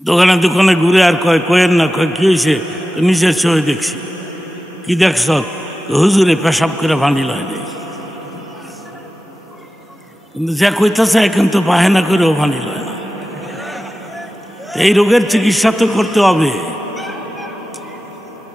দোকানে দোকানে ঘুরে আর কয়, কয়েন না, কয়, কী হয়েছে নিজের চোখে দেখছি। কি দেখছ? হুজুরে পেশাব করে ভানি লয় নেই কিন্তু যা কইতেছে এখন তো বাহেনা করেও ভানি লয় না। এই রোগের চিকিৎসা তো করতে হবে।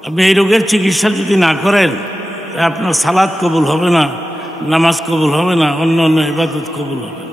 আপনি এই রোগের চিকিৎসা যদি না করেন আপনার সালাদ কবুল হবে না, নামাজ কবুল হবে না অন্য অন্য ইবাদত কবুল হবে না।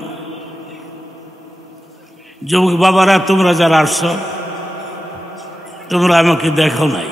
যুবক বাবারা, তোমরা যারা আসছ, তোমরা আমাকে দেখো নাই।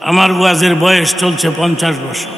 আমার ওয়াজের বয়স চলছে পঞ্চাশ বছর।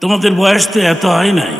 তোমাদের বয়স তো এত হয় নাই।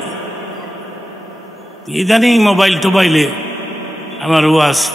ইদানিং মোবাইল টোবাইলে আমার ওয়াজ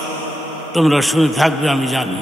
তোমরা শুনে থাকবে, আমি জানি।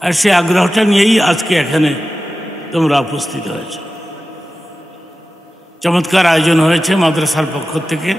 আর সে আগ্রহটা নিয়েই আজকে এখানে তোমরা উপস্থিত হয়েছ। চমৎকার আয়োজন হয়েছে মাদ্রাসার পক্ষ থেকে।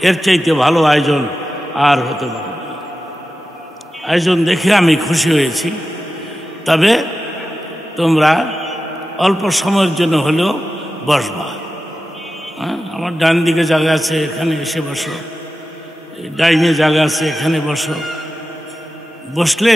এর চাইতে ভালো আয়োজন আর হতে পারে আয়োজন দেখে আমি খুশি হয়েছি। তবে তোমরা অল্প সময়ের জন্য হলেও বসবা। হ্যাঁ আমার ডান দিকে জায়গা আছে, এখানে এসে বসো। ডাইনে জায়গা আছে, এখানে বসো। বসলে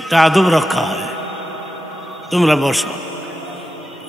একটা আদব রক্ষা হয়। তোমরা বসো।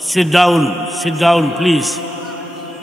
Sit down sit down please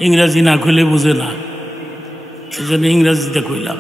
ইংরাজি না খুলে বুঝে না। এই জন্য ইংরাজিতে কইলাম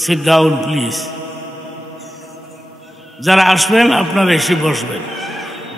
সিট ডাউন প্লিজ যারা আসবেন, আপনারা এসে বসবেন।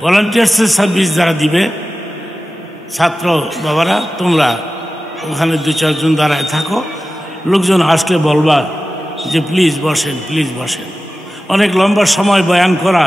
ভলান্টিয়ার্সের সার্ভিস যারা দিবে, ছাত্র বাবারা, তোমরা ওখানে দু চারজন দাঁড়ায় থাকো। লোকজন আসলে বলবা যে প্লিজ বসেন প্লিজ বসেন। অনেক লম্বা সময় বয়ান করা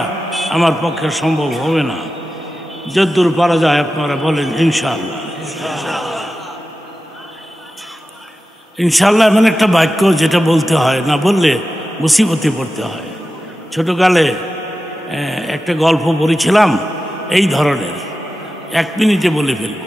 আমার পক্ষে সম্ভব হবে না। যদ্দূর পারা যায় আপনারা বলেন, ইনশাআল্লাহ। ইনশাআল্লাহ এমন একটা বাক্য যেটা বলতে হয়, না বললে মুসিবতে পড়তে হয়। ছোটোকালে একটা গল্প পড়েছিলাম, এই ধরনের। এক মিনিটে বলে ফেলব।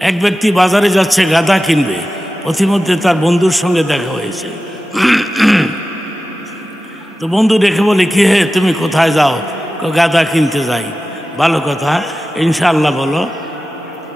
এক ব্যক্তি বাজারে যাচ্ছে, গাদা কিনবে। পথিমধ্যে তার বন্ধুর সঙ্গে দেখা হয়েছে। তো বন্ধু রেখে বলে, কি হে, তুমি কোথায় যাও? গাদা কিনতে যাই। ভালো কথা, ইনশাআল্লাহ বলো।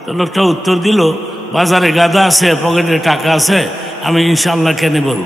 তো লোকটা উত্তর দিল, বাজারে গাদা আছে, পকেটে টাকা আছে, আমি ইনশাআল্লাহ কেন বলব।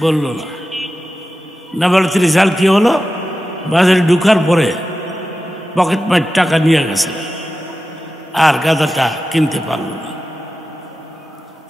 বলল না। না বলতে রেজাল্ট কী হলো? বাজারে ঢুকার পরে পকেট মার টাকা নিয়ে গেছে। আর গাদাটা কিনতে পারল না।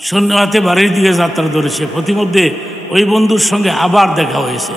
সন্ধ্যাতে বাড়ির দিকে যাত্রা ধরেছে। প্রতিমধ্যে ওই বন্ধুর সঙ্গে আবার দেখা হয়েছে।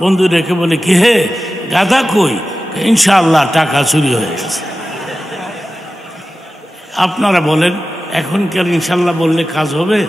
বন্ধু রেখে বলে, কি হে? গাদা কই? ইনশাআল্লাহ টাকা চুরি হয়ে গেছে। আপনারা বলেন এখনকার ইনশাল্লাহ বললে কাজ হবে?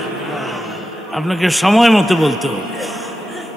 আপনাকে সময় মতো বলতে হবে।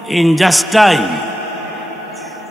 ইন জাস্ট টাইম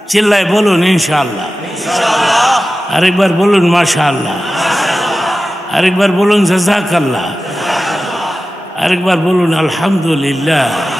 চিল্লায় বলুন, ইনশাআল্লাহ। আরেকবার বলুন মাশা আল্লাহ আরেকবার বলুন জাজাক আল্লাহ আরেকবার বলুন, আলহামদুলিল্লাহ।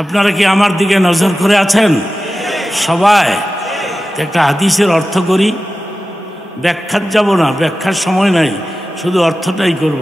আপনারা কি আমার দিকে নজর করে আছেন? সবাই, একটা হাদিসের অর্থ করি, ব্যাখ্যার যাব না, ব্যাখ্যার সময় নাই, শুধু অর্থটাই করব।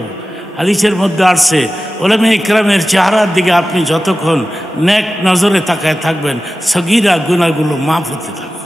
হাদিসের মধ্যে আসছে, ওলামে ইকরামের চেহারার দিকে আপনি যতক্ষণ নেক নজরে তাকায় থাকবেন, সগিরা গুণাগুলো মাফ হতে থাকবে।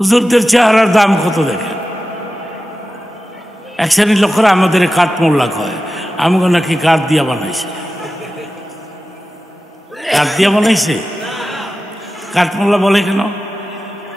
হুজুরদের চেহারার দাম কত দেখেন? এক শ্রেণির লোকেরা আমাদের কাঠমোল্লা কয় আমাকে নাকি কাঠ দিয়া বানাইছে। কাঠ দিয়া বানাইছে? কাঠমোল্লা বলে কেন?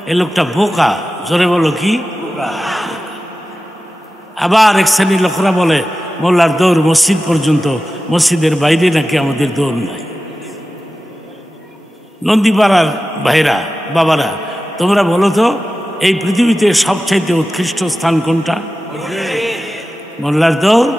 এই লোকটা বোকা, জোরে বলো কি? আবার এক শ্রেণির লোকরা বলে, মোল্লার দৌড় মসজিদ পর্যন্ত, মসজিদের বাইরে নাকি আমাদের দৌড় নাই। নন্দীপাড়ার ভাইরা, বাবারা, তোমরা বলো তো, এই পৃথিবীতে সবচাইতে উৎকৃষ্ট স্থান কোনটা? মোল্লার দৌড়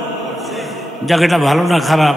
জায়গাটা ভালো না খারাপ?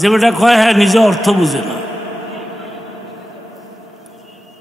যে বেটা কয় হ্যাঁ নিজে অর্থ বুঝে না।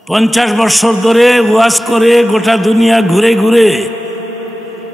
পঞ্চাশ বছর ধরে ওয়াজ করে গোটা দুনিয়া ঘুরে ঘুরে।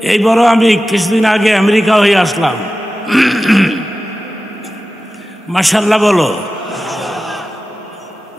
এই বড় আমি কিছুদিন আগে আমেরিকা হয়ে আসলাম। মাসাল্লাহ বলো।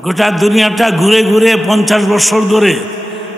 গোটা দুনিয়াটা ঘুরে ঘুরে পঞ্চাশ বছর ধরে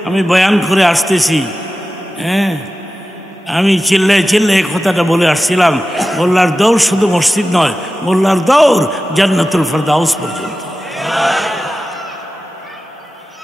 আমি বয়ান করে আসতেছি। হ্যাঁ? আমি চিল্লাই চিল্লায় কথাটা বলে আসছিলাম, মোল্লার দৌড় শুধু মসজিদ নয়, মোল্লার দৌড় জান্নাতুল ফরদাউস পর্যন্ত।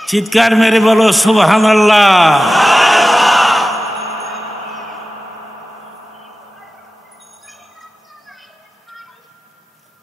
চিৎকার মেরে বলো সুবাহান আল্লাহ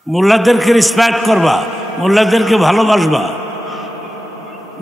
মোল্লাদেরকে রেসপেক্ট করবা, মোল্লাদেরকে ভালোবাসবা,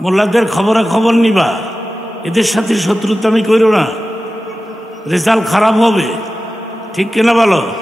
মোল্লাদের খবরাখবর নিবা, এদের সাথে শত্রুতা আমি করি না। রেজাল্ট খারাপ হবে। ঠিক কিনা বলো?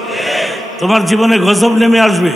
তোমার জীবনে গজব নেমে আসবে।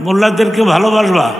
মোল্লাদেরকে ভালোবাসবা।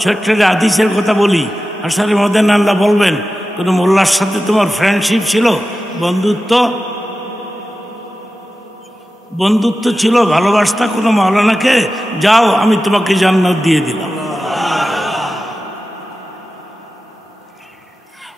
ছোট্ট আদিসের কথা বলি। আসারের মধ্যে আল্লাহ বলবেন। কোনো মোল্লার সাথে তোমার ফ্রেন্ডশিপ ছিল, বন্ধুত্ব? বন্ধুত্ব ছিল, ভালোবাসতা কোনো মাওলানাকে? যাও, আমি তোমাকে জান্নাত দিয়ে দিলাম।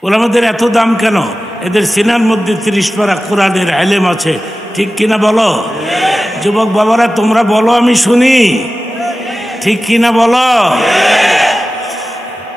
ওলামাদের এত দাম কেন? এদের সিনার মধ্যে তিরিশ পারা কোরআনের আলেম আছে। ঠিক কিনা বলো? যুবক বাবারা, তোমরা বলো, আমি শুনি। ঠিক কিনা বলো?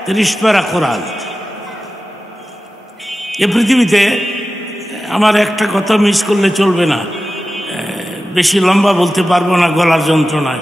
তিরিশ পারা কোরআন। এ পৃথিবীতে আমার একটা কথা মিস করলে চলবে না। বেশি লম্বা বলতে পারব না, গলার যন্ত্রণায়।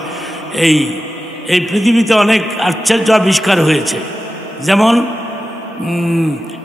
এই এই পৃথিবীতে অনেক আশ্চর্য আবিষ্কার হয়েছে। যেমন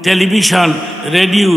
টেলিভিশন, রেডিও,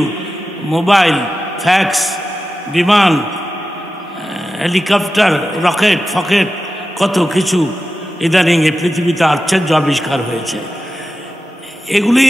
মোবাইল, ফ্যাক্স, বিমান হেলিকপ্টার, রকেট, ফকেট, কত কিছু ইদানিং এই পৃথিবীতে আশ্চর্য আবিষ্কার হয়েছে। এগুলি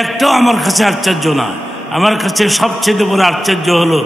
একটাও আমার কাছে আশ্চর্য না। আমার কাছে সবচেয়ে বড় আশ্চর্য হলো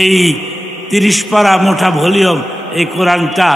এই তিরিশ পারা মোটা ভলিউম, এই কোরআনটা,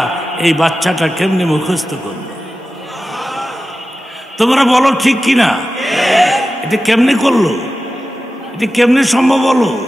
এই বাচ্চাটা কেমনে মুখস্থ করল তোমরা বলো ঠিক কিনা? এটা কেমনে করল? এটা কেমনে সম্ভব হলো?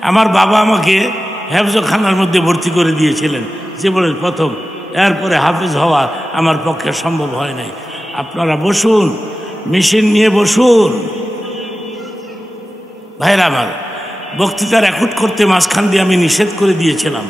আমার বাবা আমাকে হেফজখানার মধ্যে ভর্তি করে দিয়েছিলেন। যে জীবনের প্রথম, এরপরে হাফেজ হওয়া আমার পক্ষে সম্ভব হয় নাই। আপনারা বসুন, মেশিন নিয়ে বসুন। ভাইরা আমার বক্তৃতা রেকর্ড করতে মাঝখান দিয়ে আমি নিষেধ করে দিয়েছিলাম।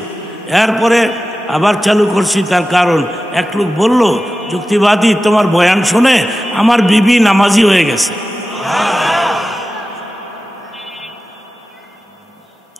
এরপরে আবার চালু করছি তার কারণ। এক লোক বলল, যুক্তিবাদী, তোমার বয়ান শুনে আমার বিবি নামাজি হয়ে গেছে।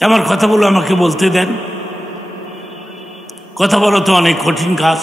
আমার কথাগুলো আমাকে বলতে দেন। কথা বলো তো অনেক কঠিন কাজ।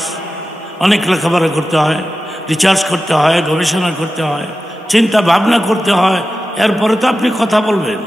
অনেক লেখাপড়া করতে হয় রিচার্জ করতে হয়, গবেষণা করতে হয়, চিন্তা ভাবনা করতে হয়। এরপরে তো আপনি কথা বলবেন।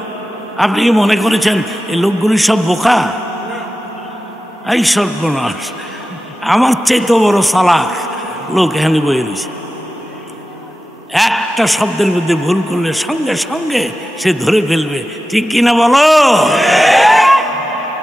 আপনি কি মনে করেছেন, এই লোকগুলি সব বোকা? এই সর্বনাশ। আমার চাইতে বড় সালাক লোক এখানে বয়ে রয়েছে। একটা শব্দের মধ্যে ভুল করলে সঙ্গে সঙ্গে সে ধরে ফেলবে। ঠিক কিনা বলো?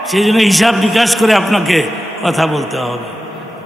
সেই জন্য হিসাব নিকাশ করে আপনাকে কথা বলতে হবে।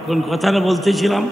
কোন কথাটা বলতেছিলাম?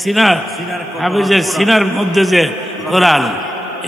সিনার হাফেজের সিনার মধ্যে যে কোরআন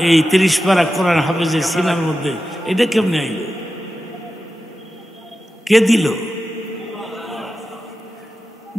এই তিরিশ পারা কোরআন হাফেজের সিনার মধ্যে এটা কেমনে আইল? কে দিল?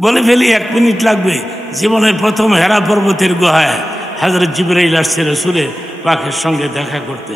বলে ফেলি, এক মিনিট লাগবে। জীবনের প্রথম হেরা পর্বতের গুহায় হাজরত জিবরাইল আসছে রসুলের পাখের সঙ্গে দেখা করতে।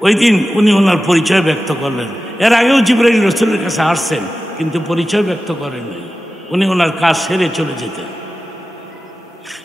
ওই দিন উনি ওনার পরিচয় ব্যক্ত করলেন। এর আগেও জিবরাইল রসুলের কাছে আসছেন, কিন্তু পরিচয় ব্যক্ত করেন নাই। উনি ওনার কাজ সেরে চলে যেতেন।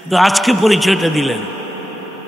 তো আজকে পরিচয়টা দিলেন।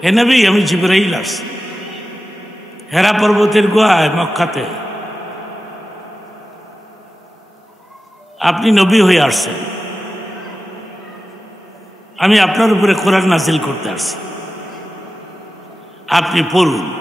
এ নেবেই আমি জিবরাইল আসছি। হেরা পর্বতের গোয়ায় মক্কাতে আপনি নবী হয়ে আসছেন। আমি আপনার উপরে কোরআন নাজিল করতে আসছি। আপনি পড়ুন।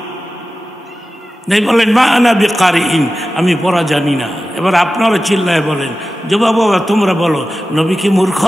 নেই বলেন, মা আনা বেকারি ইন আমি পড়া জানি না। এবার আপনারা চিল্লায় বলেন, জবা বাবা, তোমরা বলো, নবী কি মূর্খ?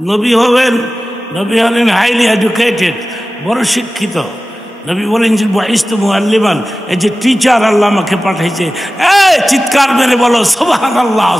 নবী হবেন, নবী হলেন হাইলি এডুকেটেড বড় শিক্ষিত। নবী বলেন যে বয়স তো মুআল্লিমান, এই যে টিচার আল্লাহ আমাকে পাঠাইছে, এই চিৎকার মেরে বলো সোহান আল্লাহ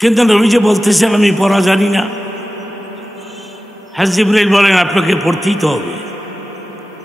কিন্তু নবী যে বলতেছেন আমি পড়া জানি না। হাজিব্রাইল বলেন, আপনাকে পড়তেই তো হবে।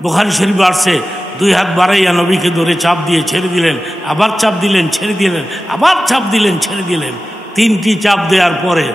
বোখারি শরীফ আসছে, দুই হাত বাড়াইয়া নবীকে ধরে চাপ দিয়ে ছেড়ে দিলেন, আবার চাপ দিলেন, ছেড়ে দিলেন, আবার চাপ দিলেন, ছেড়ে দিলেন। তিনটি চাপ দেওয়ার পরে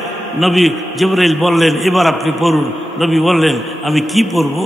নবী জিবরাইল বললেন, এবার আপনি পড়ুন। নবী বললেন, আমি কি পড়ব?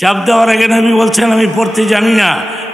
চাপ দেওয়ার আগে নবী বলছেন, আমি পড়তে জানি না।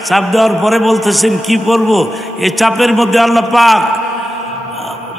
চাপ দেওয়ার পরে বলতেছেন, কি পড়ব? এই চাপের মধ্যে আল্লাহ পাক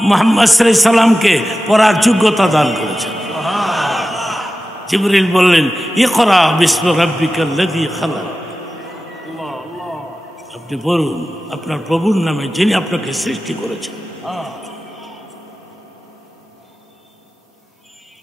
মোহাম্মদ সাল্লামকে পড়ার যোগ্যতা দান করেছেন। জিবরিল বললেন ই করা বিশ্ব রব্বিকাল্লাদি খালা আপনি পড়ুন, আপনার প্রভুর নামে যিনি আপনাকে সৃষ্টি করেছেন।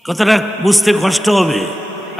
কথাটা বুঝতে কষ্ট হবে,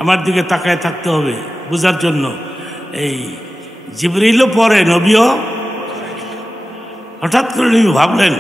আমার দিকে তাকায় থাকতে হবে বোঝার জন্য। এই জিবরিলও পরে, নবীও? হঠাৎ করে নবী ভাবলেন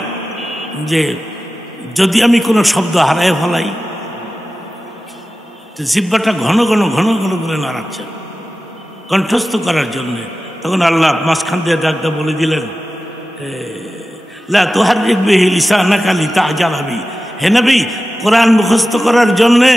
যে যদি আমি কোনো শব্দ হারায় ফেলাই, তো জিব্বাটা ঘন ঘন ঘন ঘন করে নাড়াচ্ছেন কণ্ঠস্থ করার জন্যে। তখন আল্লাহ মাঝখান দিয়ে ডাকটা বলে দিলেন লা তোহার দেখবে হিলিসা না কালি তা জ্বালাবি হে নবী, কোরআন মুখস্থ করার জন্যে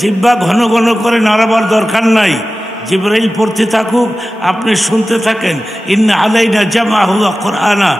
জিব্বা ঘন ঘন করে নাড়াবার দরকার নাই। জিব্রাইল পড়তে থাকুক, আপনি শুনতে থাকেন, ইন্না আলাইনা জামা হুয়া কোরআনা।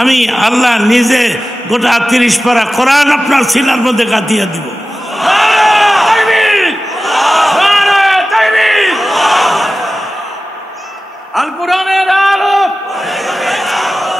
আমি আল্লাহ নিজে গোটা তিরিশ পারা কোরআন আপনার শিলার মধ্যে গাঁথিয়া দিব।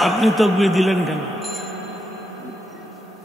আপনি তকবির দিলেন কেন?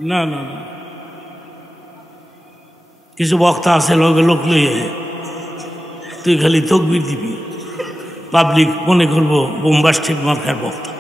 না না না। কিছু বক্তা আছে লগে লোক লইয়ে তুই খালি তকবির দিবি। পাবলিক মনে করব বোম্বাস্টিক মার্কার বক্তা।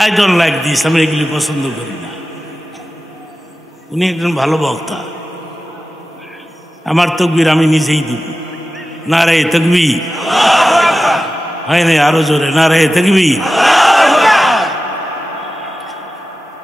আই ডোন্ট লাইক দিস, আমি এগুলি পছন্দ করি না। উনি একজন ভালো বক্তা। আমার তকবির আমি নিজেই দিব। না রে তকবি হয় নাই, আরও জোরে না রে তকবির।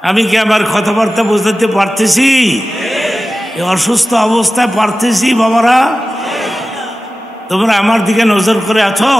আমি কি আমার কথাবার্তা বোঝাতে পারতেছি? অসুস্থ অবস্থায় পারতেছি বাবারা? তোমরা আমার দিকে নজর করে আছো?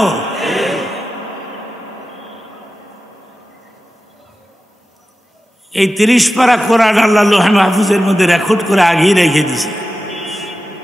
এই তিরিশ পারা কোরআন আল্লাহ লোহা মাহফুজের মধ্যে রেকর্ড করে আগেই রেখে দিছে।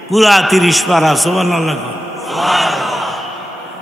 পুরা তিরিশ পারা সোমান আল্লাহ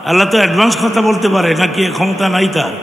আল্লাহ তো অ্যাডভান্স কথা বলতে পারে, নাকি ক্ষমতা নাই তার?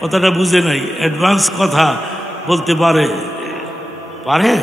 কথাটা বুঝে নাই। অ্যাডভান্স কথা। বলতে পারে? পারে?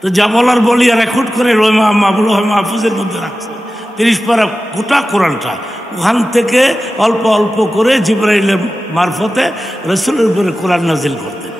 তো যা বলার বলি আর রেকর্ড করে রহিমা মাহবুল মাহফুজের মধ্যে রাখছে। তিরিশ পারা গোটা কোরআনটা। ওখান থেকে অল্প অল্প করে জিব্রাইলের মারফতে রসুলের উপরে কোরআন নাজিল করতেন।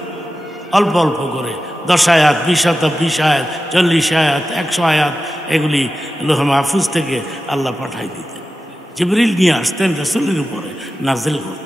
অল্প অল্প করে। দশ আয়াত, বিশ আয়াত বিশ আয়াত, চল্লিশ আয়াত, একশো আয়াত এগুলি লোহ মাহফুজ থেকে আল্লাহ পাঠাই দিতেন। জিবরিল নিয়ে আসতেন রসুলের উপরে নাজিল করতেন।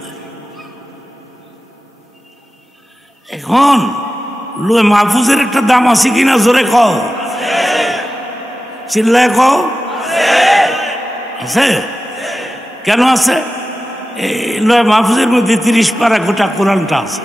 এখন লোহে মাহফুজের একটা দাম আছে কিনা জোরে কও। চিল্লায় কও। আছে? কেন আছে? এই লোহে মাহফুজের মধ্যে তিরিশ পারা গোটা কোরআনটা আছে।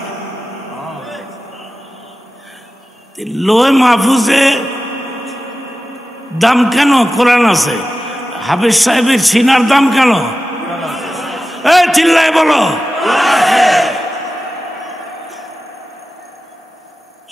লোহে মাহফুজে দাম কেন কোরআন আছে? হাফিজ সাহেবের সিনার দাম কেন? এ চিল্লায় বলো।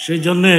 সেই জন্যে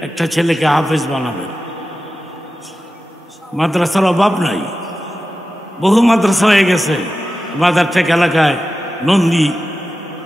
একটা ছেলেকে হাফেজ বানাবেন মাদ্রাসার অভাব নাই। বহু মাদ্রাসা হয়ে গেছে। মাদারটেক এলাকায়, নন্দী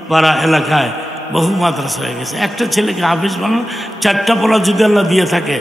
পাড়া এলাকায় বহু মাদ্রাসা হয়ে গেছে। একটা ছেলেকে হাফেজ বানান, চারটা পড়া যদি আল্লাহ দিয়ে থাকে,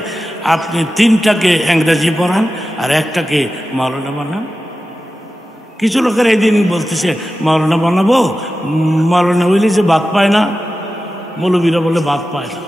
আপনি তিনটাকে ইংরেজি পড়ান আর একটাকে মাওলানা বানান। কিছু লোকের এই দিন বলতেছে, মাওলানা বানাবো? মাওলানা হইলে যে ভাত পায় না। মৌলবীরা বলে ভাত পায় না।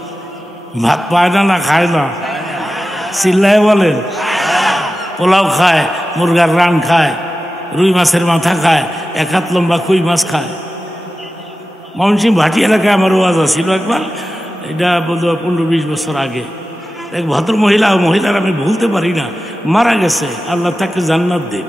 ভাত পায় না না খায় না। চিল্লায় বলেন পোলাও খায়, মুরগার রান খায়, রুই মাছের মাথা খায়, এক হাত লম্বা কুই মাছ খায়। ময়মনসিং ভাটি এলাকায় আমার ওয়াজ ছিল একবার, এটা বোধহয় পনেরো বিশ বছর আগে। এক ভদ্র মহিলা মহিলার আমি ভুলতে পারি না, মারা গেছে, আল্লাহ তাকে জান্নাত দেব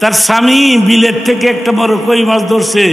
তার স্বামী বিলের থেকে একটা বড় কই মাছ ধরছে,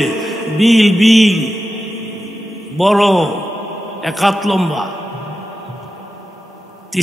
বিল বিল, বড়। একাত লম্বা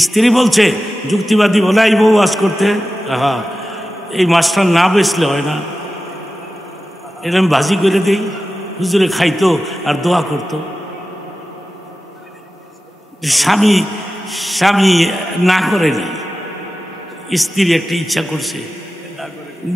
স্ত্রী বলছে, যুক্তিবাদী বলে এই বউ আজ করতে। হ্যাঁ এই মাছটা না বেচলে হয় না। এটা আমি ভাজি করে দিই, হুজুরে খাইতো আর দোয়া করতো। স্বামী স্বামী না করে নাই। স্ত্রী একটা ইচ্ছা করছে,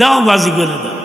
দাও বাজি করে দাও।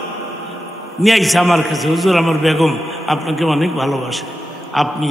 নিয়ে আইসা আমার কাছে, হুজুর, আমার বেগম আপনাকে অনেক ভালোবাসে। আপনি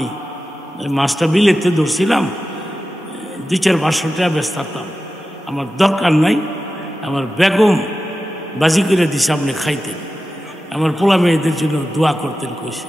মাছটা বিলেতে ধরছিলাম, দুই চার পাঁচশো টাকা ব্যস্ত থাকতাম। আমার দরকার নাই, আমার বেগম বাজি করে দিছে আপনি খাইতেন আমার পোলা মেয়েদের জন্য দোয়া করতেন কইছে।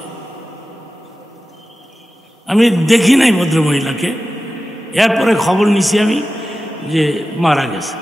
আমি দেখি নাই ভদ্র মহিলাকে এরপরে খবর নিছি আমি যে মারা গেছে।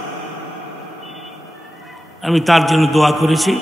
আমি তার জন্য দোয়া করেছি,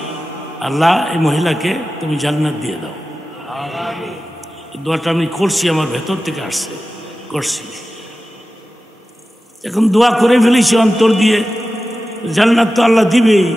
আল্লাহ এই মহিলাকে তুমি জান্নাত দিয়ে দাও। দোয়াটা আমি করছি, আমার ভেতর থেকে আসছে, করছি। এখন দোয়া করে ফেলেছি অন্তর দিয়ে। জান্নাত তো আল্লাহ দিবেই।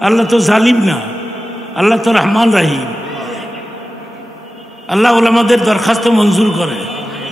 আল্লাহ তো জালিম না, আল্লাহ তো রহমান রাহিম। আল্লাহ ওলামাদের দরখাস্ত মঞ্জুর করে,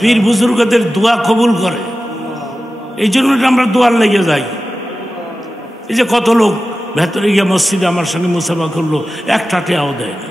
পীর বুজুর্গদের দোয়া কবুল করে। এই জন্য আমরা দোয়ার লেগে যাই। এই যে কত লোক ভেতরে গিয়ে মসজিদে আমার সঙ্গে মুসাফা করল, একটা টেয়াও দেয় না।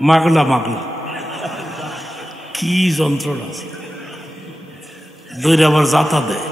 মাগলা মাগলা। কি যন্ত্রণা? দৈরে আবার যাতা দেয়।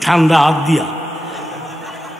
ঠান্ডা হাত দিয়া।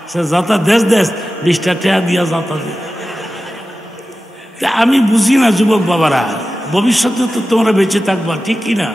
সে যাতা দেশ দেশ, বিশটা টেয়া দিয়া যাতা দেয়। তা আমি বুঝি না, যুবক বাবারা, ভবিষ্যতে তো তোমরা বেঁচে থাকবা, ঠিক কি না?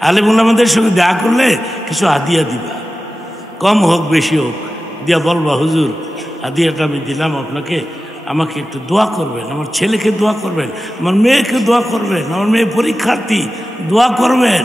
আলেমুল আমাদের সঙ্গে দেখা করলে কিছু আদিয়া দিবা। কম হোক, বেশি হোক। দিয়া বলবা, হুজুর আদিয়াটা আমি দিলাম আপনাকে। আমাকে একটু দোয়া করবেন, আমার ছেলেকে দোয়া করবেন, আমার মেয়েকে দোয়া করবেন, আমার মেয়ে পরীক্ষার্থী, দোয়া করবেন।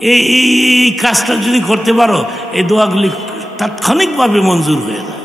এই এই কাজটা যদি করতে পারো, এই দোয়াগুলি তাৎক্ষণিকভাবে মঞ্জুর হয়ে যায়।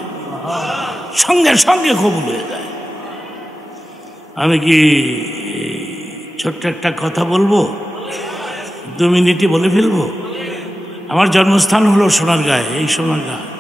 সঙ্গে সঙ্গে কবুল হয়ে যায়। আমি কি ছোট্ট একটা কথা বলব? দু মিনিটই বলে ফেলব? আমার জন্মস্থান হলো সোনারগাঁয়ে এই সোনারগাঁ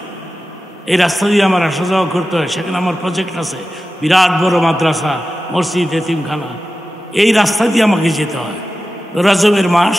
এই রাস্তা দিয়ে আমার আসা যাওয়া করতে হয়। সেখানে আমার প্রজেক্ট আছে। বিরাট বড় মাদ্রাসা, মসজিদ, এতিমখানা। এই রাস্তা দিয়ে আমাকে যেতে হয়। রজবের মাস,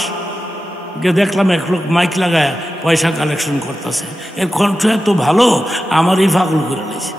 গিয়ে দেখলাম এক লোক মাইক লাগায় পয়সা কালেকশন করতেছে। এর কণ্ঠ এত ভালো, আমার এই পাগল করে নিয়েছে।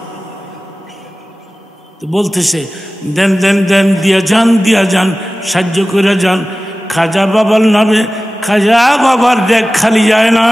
তো বলতেছে, দেন দেন দেন, দিয়া যান দিয়া যান, সাহায্য করে যান। খাজা বাবার নামে, খাজা বাবার দেখ খালি যায় না।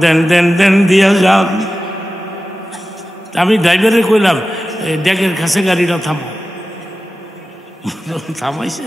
দেন দেন দেন, দিয়া যান আমি ড্রাইভারে কইলাম ডেকের কাছে গাড়িটা থামো। থামাইছে।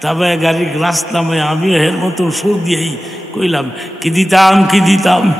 তবে গাড়ির গ্লাস নামে আমি এর মতো সুর দিয়েই কইলাম, কি দিতাম কি দিতাম?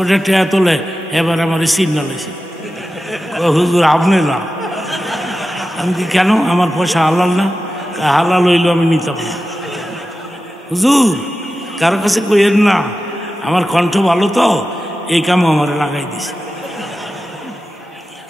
ওটা টেয়া তোলে, এবার আমার সিগনাল এসে। হুজুর, আপনি না। আমি কি কেন? আমার পয়সা হালাল না? হালাল হইলেও আমি নিতাম না। হুজুর, কারও কাছে কইেন না। আমার কণ্ঠ ভালো তো, এই কাম আমার লাগাই দিছে।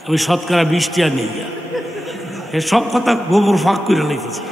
আমি শতকরা বৃষ্টিয়া নিয়ে গিয়া এ সব কথা গোবর ফাঁক করে লিখেছে।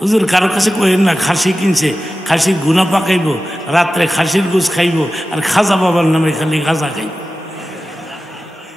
হুজুর কারও কাছে কইেন না, খাসি কিনছে, খাসির গুনা পাকাইব, রাত্রে খাসির গুছ খাইব, আর খাজা বাবার নামে খালি গাজা খাইব।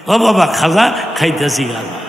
ও বাবা, খাজা খাইতেছি গাজা।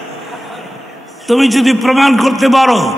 তুমি যদি প্রমাণ করতে পারো,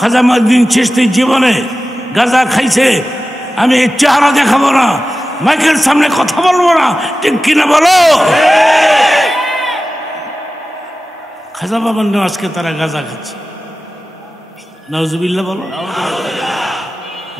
খাজা মাদ্দিন চেষ্টি জীবনে গাজা খাইছে, আমি চেহারা দেখাবো না। মাইকের সামনে কথা বলব না, ঠিক কিনা বলো? খাজা বাবার আজকে তারা গাঁজা খাচ্ছে। নজুবিল্লা বলো।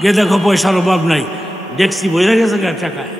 গে দেখো পয়সার অভাব নাই। ডেক্সি বইরা গেছে গা টাকায়।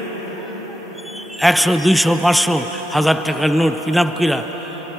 একশো, দুইশো, পাঁচশো, হাজার টাকার নোট, পিনাপ কিরা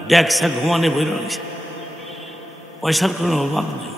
ডেক্সে ঘুমানে বইরা রয়েছে পয়সার কোনো অভাব নেই।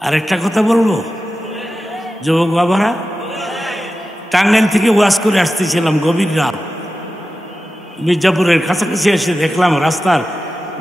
আর একটা কথা বলব? যুবক বাবারা টাঙ্গাইল থেকে ওয়াজ করে আসতেছিলাম, গভীর রাত। মির্জাপুরের কাছাকাছি এসে দেখলাম রাস্তার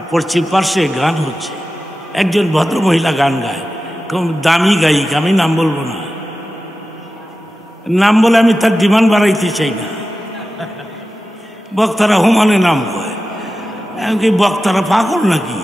পশ্চিম পার্শ্বে গান হচ্ছে। একজন ভদ্র মহিলা গান গায়। দামি গায়িক, আমি নাম বলব না। নাম বলে আমি তার ডিমান্ড বাড়াইতে চাই না। বক্তারা হুমানে নাম কয়। এমনকি বক্তারা পাগল নাকি?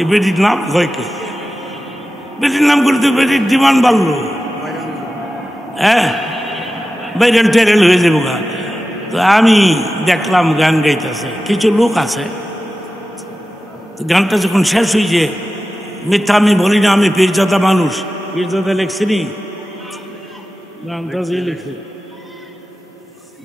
এ বেটির নাম কয় কে? বেটির নাম করতে বেটির ডিমান্ড বাড়লো। হ্যাঁ? ভাইরাল টেরেল হয়ে যাব গা। তো আমি দেখলাম গান গাইতেছে। কিছু লোক আছে। গানটা যখন শেষ হয়েছে মিথ্যা আমি বলি না আমি পীরজাদা মানুষ। পীরজাদা লেখছিনি গানটা যে লিখছে।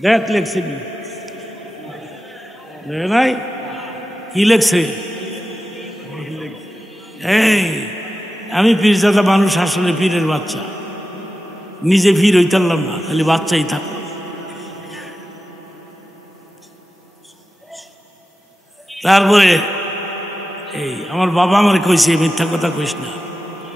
দেখ লেখছিনি দেখে নাই? কি লেখছে? এই আমি পীরজাদা মানুষ আসলে পীরের বাচ্চা। নিজে ভিড় হইতারলাম না, খালি বাচ্চাই থাকো। তারপরে, এই আমার বাবা আমার কইছে, মিথ্যা কথা কইস না।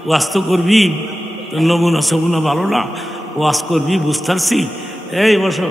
ওয়াজ তো করবি, তোর নমুনা সবুনা ভালো না, ওয়াজ করবি বুঝতে পারছি এই, বসো।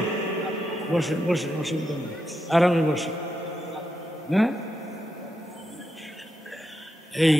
বসে বসে নেই আরামে বসো। হ্যাঁ? এই,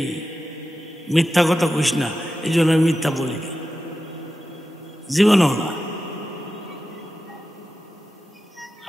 মিথ্যা কথা কইস না, এই জন্য আমি মিথ্যা বলি না। জীবনেও না।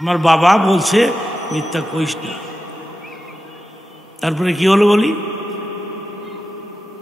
আমার বাবা বলছে, মিথ্যা কইস না। তারপরে কি হলো বলি?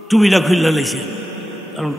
টুবিটা খুললা লাইছে। কারণ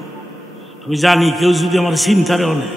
আমি জানি কেউ যদি আমার চিন্তারে অনেক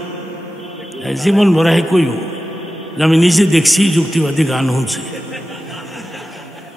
জীবন ভরা হে কইব আমি নিজে দেখছি যুক্তিবাদী গান শুনছি।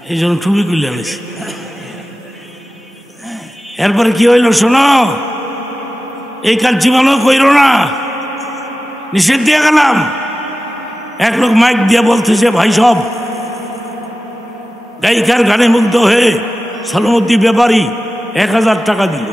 এই জন্য টুপি করলে আনেছি এরপরে কি হইল শোনো? এই কাজ জীবনও কইর না। নিষেধ দিয়ে গেলাম। এক লোক মাইক দিয়ে বলতেছে, ভাই সব, গায়িকার গানে মুগ্ধ হয়ে সলমতি ব্যাপারী এক হাজার টাকা দিল।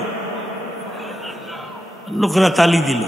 লোকেরা তালি দিল।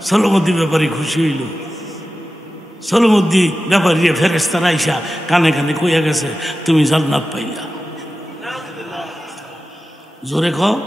সলমতি ব্যাপারী খুশি হইল। সলমতি ব্যাপারী ফেরেস্তারা আইসা কানে কানে কইয়া গেছে, তুমি জান্নাত পাইলা। জোরে কও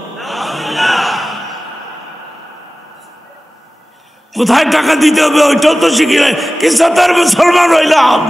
কোথায় টাকা দিতে হবে? ওইটাও তো শিখি নাই। কিন্তু তার মুসলমান রইলাম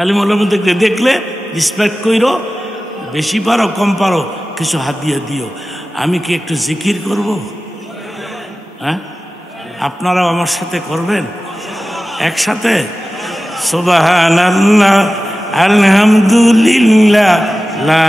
আলিম আলমদেরকে দেখলে রিসপেক্ট কইরো, বেশি পারো, কম পারো, কিছু হাত দিয়ে দিও। আমি কি একটু জিকির করব? হ্যাঁ? আপনারাও আমার সাথে করবেন? একসাথে? আলহামদুলিল্লাহ, লা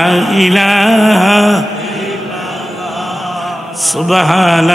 সুবহান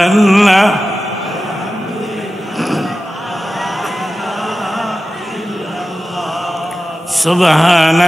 সুবহান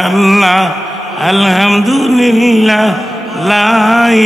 আলহামদুলিল্লাহ লা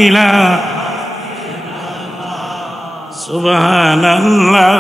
ইলাহা। সুবহান আল্লাহ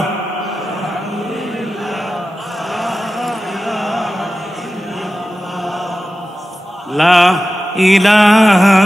লা ইলাহা।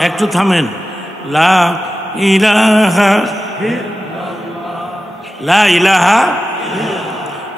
একটু থামেন। লা ইলাহা লা ইলাহা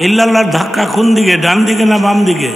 ইল্লাল্লাহর ধাক্কা কোন দিকে? ডান দিকে না বাম দিকে?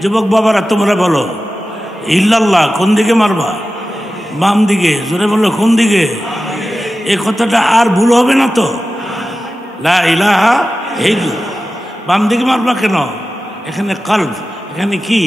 যুবক বাবারা, তোমরা বলো, ইল্লাল্লাহ, কোন দিকে মারবা? বাম দিকে, জোরে বলল কোন দিকে? এই কথাটা আর ভুল হবে না তো? লা ইলাহা দু বাম দিকে মারবা কেন? এখানে কল্ব, এখানে কি?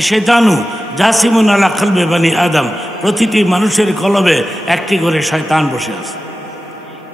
শেতানু জাসিমুন আলা কলবে বানি আদম। প্রতিটি মানুষের কলবে একটি করে শয়তান বসে আছে।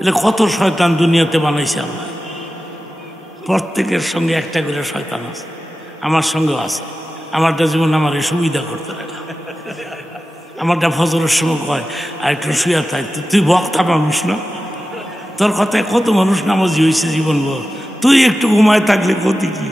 এটা কত শয়তান দুনিয়াতে বানাইছে আল্লাহ? প্রত্যেকের সঙ্গে একটা করে শয়তান আছে। আমার সঙ্গেও আছে। আমারটা যেমন আমার সুবিধা করতে লাগে আমারটা ফজরের সময় কয়, আর একটু শুয়ে থাক। তুই বক্তা মানুষ না? তোর কথায় কত মানুষ নামাজি হয়েছে জীবন বল তুই একটু ঘুমায় থাকলে ক্ষতি কি?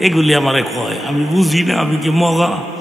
এগুলি আমারে কয়। আমি বুঝি না, আমি কি মগা?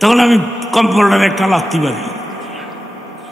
তখন আমি কম্পিউটারে একটা লাত্তি মারি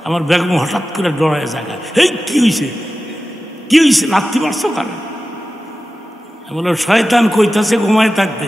আমার বেগম হঠাৎ করে ডরায় জায়গা এই কি হয়েছে কি হয়েছে লাত্তি মারছো আমি বললাম, শয়তান কইতাছে ঘুমায় থাকতে।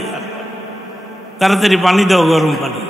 তাড়াতাড়ি পানি দাও গরম পানি।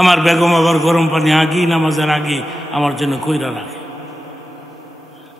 আমার বেগম আবার গরম পানি আগেই নামাজের আগে আমার জন্য কইরা রাখে।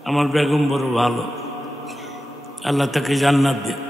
আমার বেগম বড় ভালো। আল্লাহ তাকে জান্নাত দেন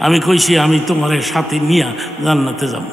আমি কইছি, আমি তোমার সাথে নিয়ে জান্নাতে যাব।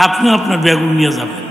আপনি আপনার বেগুন নিয়ে যাবেন।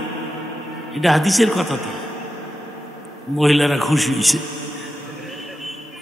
এটা হাদিসের কথা তো। মহিলারা খুশি হয়েছে।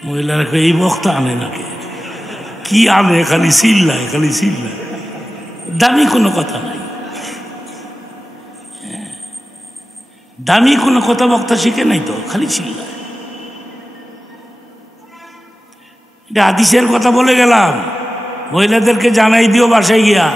মহিলারা এই বক্তা আনে নাকি? কি আনে? খালি চিল্লায় খালি চিল্লায় দামি কোনো কথা নাই। হ্যাঁ। দামি কোনো কথা বক্তা শিখে নাই তো, খালি চিল্লায় এটা হাদিসের কথা বলে গেলাম। মহিলাদেরকে জানাই দিও বাসায় গিয়া।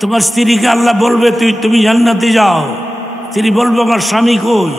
তোমার স্ত্রীকে আল্লাহ বলবে তুই তুমি জান্নাতে যাও। স্ত্রী বলবে আমার স্বামী কই?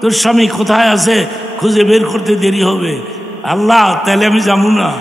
তোর স্বামী কোথায় আছে? খুঁজে বের করতে দেরি হবে। আল্লাহ তাহলে আমি যাব না।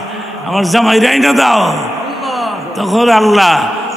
আমার জামাইরাই না দাও। তখন আল্লাহ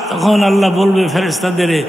তখন আল্লাহ বলবে ফেরেস্তাদের এ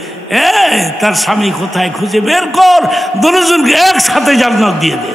তার স্বামী কোথায়? খুঁজে বের কর। দুজনকে একসাথে জান্নাত দিয়ে দে।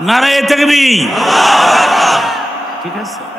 নারায় থাকবি ঠিক আছে?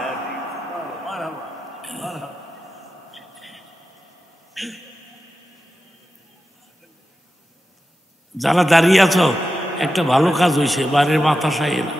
যারা দাঁড়িয়ে আছো, একটা ভালো কাজ হয়েছে বাড়ির মাথা সাইয়ে না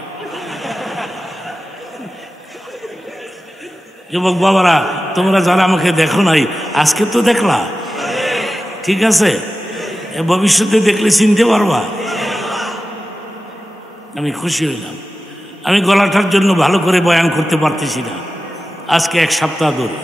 যুবক বাবারা, তোমরা যারা আমাকে দেখো নাই, আজকে তো দেখলা। ঠিক আছে? ভবিষ্যতে দেখলে চিনতে পারবা। আমি খুশি হইলাম। আমি গলাটার জন্য ভালো করে বয়ান করতে পারতেছি না। আজকে এক সপ্তাহ ধরে।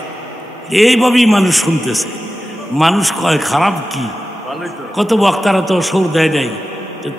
এইভাবেই মানুষ শুনতেছে। মানুষ কয়, খারাপ কি? কত বক্তারা তো সুর দেয় নাই।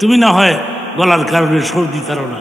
তুমি না হয় গলার কারণে সুর দিতারো না।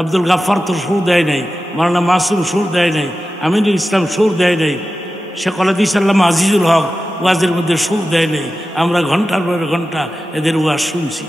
আব্দুল গাফার তো সুর দেয় নাই মারানা মাসুম সুর দেয় নাই, আমিনুল ইসলাম সুর দেয় নাই, শেখ আলাদি সাল্লাম আজিজুল হক ওয়াজের মধ্যে সুর দেয় নেই। আমরা ঘণ্টার পর ঘণ্টা এদের ওয়াজ শুনছি।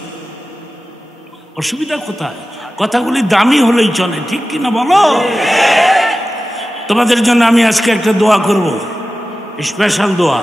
অসুবিধা কোথায়? কথাগুলি দামি হলেই চলে, ঠিক কিনা বলো? তোমাদের জন্য আমি আজকে একটা দোয়া করব, স্পেশাল দোয়া।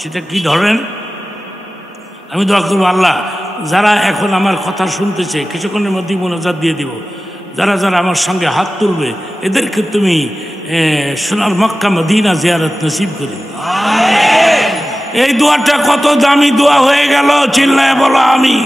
সেটা কি ধরেন? আমি দোয়া করব আল্লাহ যারা এখন আমার কথা শুনতেছে কিছুক্ষণের মধ্যেই মনোজাত দিয়ে দিব। যারা যারা আমার সঙ্গে হাত তুলবে এদেরকে তুমি সোনার মক্কা মদিনা জিয়ারত নসিব করি এই দোয়াটা কত দামি দোয়া হয়ে গেল চিল্লায় বলো আমি।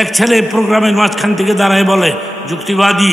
এক ছেলে প্রোগ্রামের মাঝখান থেকে দাঁড়ায় বলে যুক্তিবাদী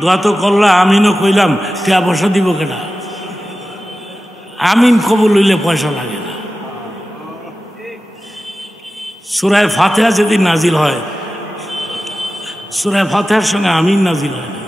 দোয়া তো করলা আমিনও কইলাম টিয়া পয়সা দিব কেনা? আমিন কবুল হইলে পয়সা লাগে না সুরায় ফাতেহা যেদিন নাজিল হয়, সুরায় ফাতেহার সঙ্গে আমিন নাজিল হয় না।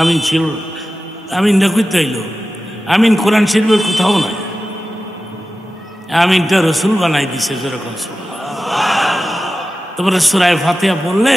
আমিন ছিল। আমিন দেখতে এলো আমিন কোরআন শরীফের কোথাও নাই। আমিনটা রসুল বানাই দিছে যেরকম তারপরে সুরায় ফাতেহা পড়লে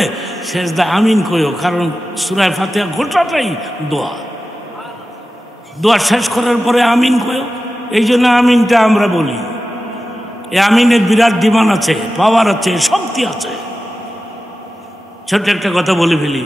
শেষদা আমিন কইও, কারণ সুরায় ফাতেহা গোটাটাই দোয়া। দোয়া শেষ করার পরে আমিন কইও, এই জন্য আমিনটা আমরা বলি। আমিনের বিরাট ডিমান্ড আছে পাওয়ার আছে শক্তি আছে। ছোট্ট একটা কথা বলে ফেলি।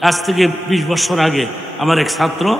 আজ থেকে বিশ বছর আগে আমার এক ছাত্র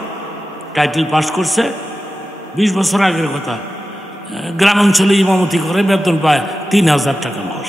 টাইটেল পাস করছে। বিশ বছর আগের কথা। আহ, গ্রাম অঞ্চলে ইমামতি করে বেতন পায় তিন হাজার টাকা মাস।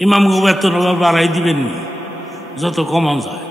ইমাম বেতন আবার বাড়াই দিবেন নি যত কমান যায়।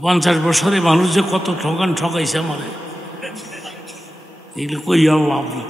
পঞ্চাশ বছরে মানুষ যে কত ঠকান ঠকাইছে আমারে। এগুলো কই লাভ নেই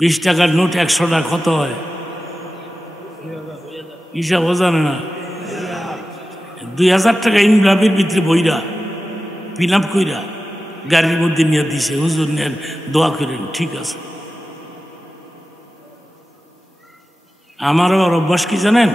বিশ টাকার নোট একশো টাকা কত হয়? হিসাবও জানে না। দুই হাজার টাকা ইনলাভের ভিতরে বইরা পিন আপ কইরা গাড়ির মধ্যে নিয়ে দিছে। হুজুর নেন, দোয়া করেন, ঠিক আছে। আমার আবার অভ্যাস কি জানেন?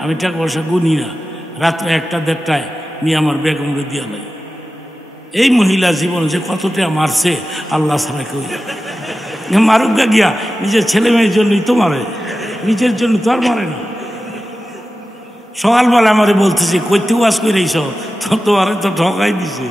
আমি টাকা পয়সা গুনি না। রাত্রে একটা দেড়টায় নিয়ে আমার বেগমরে দিয়া নাই এই মহিলা জীবন যে কতটা মারছে, আল্লাহ ছাড়া কেউ জানে মারুক গা গিয়া, নিজের ছেলে মেয়ের জন্যই তো মারে, নিজের জন্য তো আর মারে না। সকালবেলা আমারে বলতেছে কইতে ওয়াজ করে এইস তো তোমারে তো ঠকাই দিছে।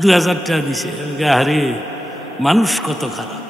দু হাজার টাকা দিছে। আরে, মানুষ কত খারাপ।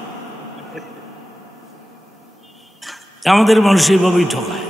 আমাদের মানুষ এইভাবেই ঠকায়।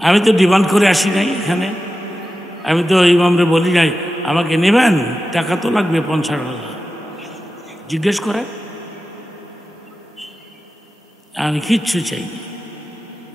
আমি তো ডিমান্ড করে আসি নাই এখানে। আমি তো ইমামরে বলি নাই, আমাকে নেবেন, টাকা তো লাগবে পঞ্চাশ হাজার। জিজ্ঞেস করে। আমি কিচ্ছু চাই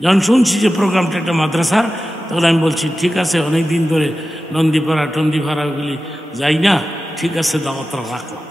যখন শুনছি যে প্রোগ্রামটা একটা মাদ্রাসার, তখন আমি বলছি, ঠিক আছে অনেক দিন ধরে নন্দীপাড়া, টন্দিপাড়া ওগুলি যাই না, ঠিক আছে, দাওয়াতটা রাখলাম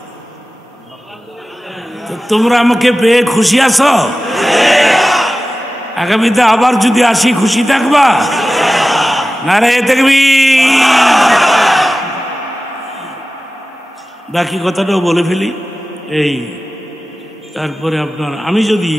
তো তোমরা আমাকে পেয়ে খুশি আছো? আগামীতে আবার যদি আসি, খুশি থাকবা? না রে দেখবি বাকি কথাটাও বলে ফেলি। এই, তারপরে আপনার, আমি যদি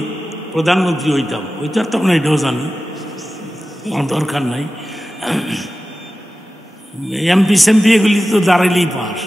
প্রধানমন্ত্রী হইতাম ওইটার তখন এটাও জানি আমার দরকার নাই। এমপি সেমপি এগুলি তো দাঁড়াইলেই পাস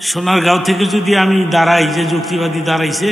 সোনারগাঁও থেকে যদি আমি দাঁড়াই, যে যুক্তিবাদী দাঁড়াইছে,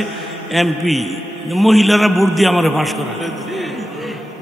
এমপি, মহিলারা ভোট দিয়ে আমার পাশ করা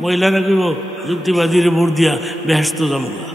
মহিলারা কেউ যুক্তিবাদীর ভোট দিয়া ব্যস্ত জমা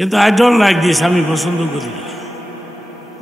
কিন্তু আই ডোন্ট লাইক দিস আমি পছন্দ করি না।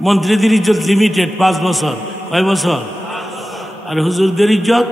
মন্ত্রীদের ইজ্জত লিমিটেড পাঁচ বছর, কয় বছর? আর হুজুরদের ইজ্জত?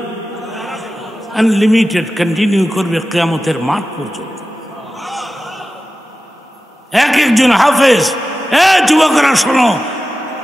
আনলিমিটেড কন্টিনিউ করবে কেয়ামতের মাঠ পর্যন্ত। এক একজন হাফেজ, এ যুবকরা শোনো,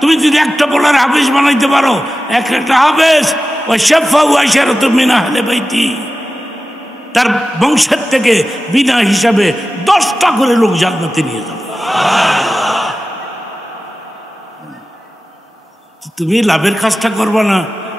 তুমি যদি একটা বলার হাফেজ বানাইতে পারো, এক একটা হাফেজ, ওই শেফা ওয়াইশার তো মিনা হলে বাইতি। তার বংশের থেকে বিনা হিসাবে দশটা করে লোক জান্নাতে নিয়ে যাবে। তুমি লাভের কাজটা করবা না,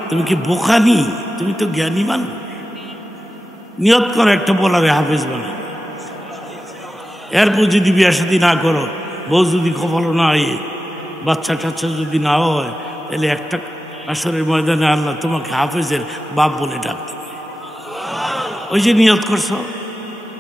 তুমি কি বোকানি তুমি তো জ্ঞানী মান নিয়ত করো, একটা বলারে হাফেজ বানাবে এরপর যদি বিয়া সাথী না করো, বউ যদি কপালো না আয়ে বাচ্চা টাচ্চা যদি না হয়, তাহলে একটা আসরের ময়দানে আল্লাহ তোমাকে হাফেজের বাপ বলে ডাক দেবে ওই যে নিয়ত করছ?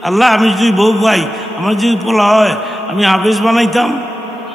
আল্লাহ, আমি যদি বউ পাই, আমার যদি পোলা হয়, আমি হাফেজ বানাইতাম?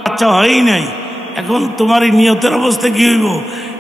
বাচ্চা হয়ই নাই। এখন তোমার এই নিয়তের অবস্থা কি হইব?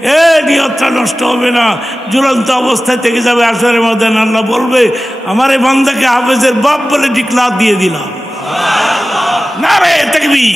এ, নিয়তটা নষ্ট হবে না। ঝুলন্ত অবস্থায় থেকে যাবে আসরের মধ্যে আল্লাহ বলবে, আমার এই বান্দাকে হাফেজের বাপ বলে ডিক্লার দিয়ে দিলাম। না রে দেখবি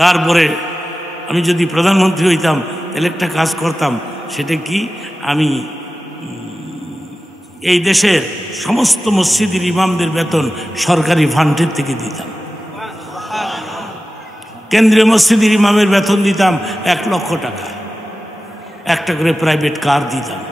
তারপরে আমি যদি প্রধানমন্ত্রী হইতাম, তাহলে একটা কাজ করতাম, সেটা কি? আমি এই দেশের সমস্ত মসজিদের ইমামদের বেতন সরকারি ফান্ডের থেকে দিতাম। কেন্দ্রীয় মসজিদের ইমামের বেতন দিতাম এক লক্ষ টাকা। একটা করে প্রাইভেট কার দিতাম।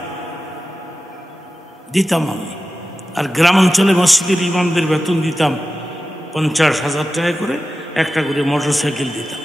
দিতাম আমি। আর গ্রামাঞ্চলে মসজিদের ইমামদের বেতন দিতাম পঞ্চাশ হাজার টাকা করে। একটা করে মোটর সাইকেল দিতাম।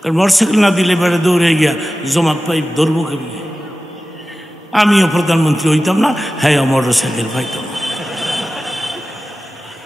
কারণ মোটর সাইকেল না দিলে বেড়ে দৌড়ে গিয়া জমাত পাই ধরবো কেমনি? আমিও প্রধানমন্ত্রী হইতাম না হ্যাঁ মোটর সাইকেল পাইতাম।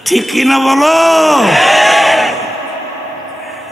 ঠিক কিনা বলো?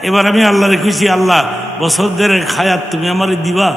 এবার আমি আল্লাহরে খুশি আল্লাহ, বছর ধরে খায়াত তুমি আমারে দিবা।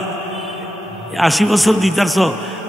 আশি বছর দিতারছ,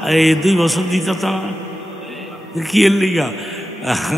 এই দুই বছর দিতাম না। কি এর লিগা?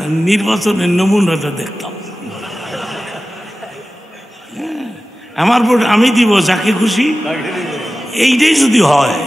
নির্বাচনের নমুনাটা দেখতাম। আমার ভোট আমি দিব, যাকে খুশি। এইটাই যদি হয়,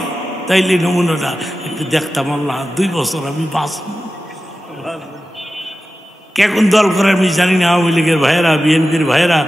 তাইলে নমুনাটা একটু দেখতাম, আল্লাহ, দুই বছর আমি বাঁচব। কেমন দল করে আমি জানি না, আওয়ামী লীগের ভাইয়েরা, বিএনপির ভাইয়েরা,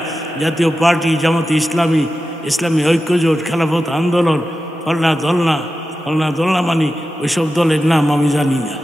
জাতীয় পার্টি, জামাতে ইসলামী ইসলামী ঐক্যজোট, খেলাফত আন্দোলন, ফলনা দলনা ফলনা দলনা মানি, ওইসব দলের নাম আমি জানি না।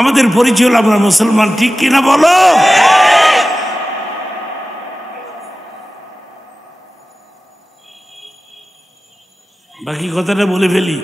আমাদের পরিচয় আমরা মুসলমান, ঠিক কিনা বলো? বাকি কথাটা বলে ফেলি।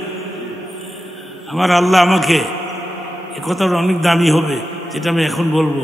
আমার আল্লাহ আমাকে এ কথাটা অনেক দামি হবে, যেটা আমি এখন বলব।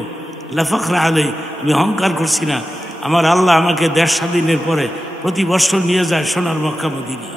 লাফাকরা আলাই আমি অহংকার করছি না। আমার আল্লাহ আমাকে দেড় স্বাধীনের পরে প্রতি বছর নিয়ে যায় সোনার মক্কা মদিনা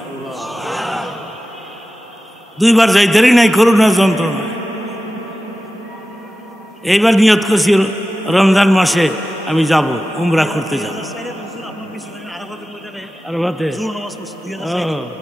দুইবার যাইতেরই নাই, করোনা যন্ত্রণা এইবার নিয়ত করছি, রমজান মাসে আমি যাব, উমরা করতে যাব।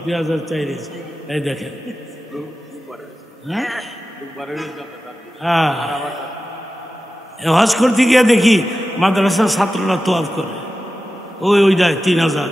দুই হাজার চাইরে এই দেখেন। হ্যাঁ? হ্যাঁ। হজ করতে গিয়ে দেখি মাদ্রাসার ছাত্ররা তোয়াফ করে। ওই ওই যায় তিন হাজার।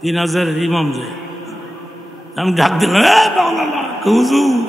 তিন হাজার ইমাম যায় আমি ডাক দিলাম "এ মাওলানা, হুজুর,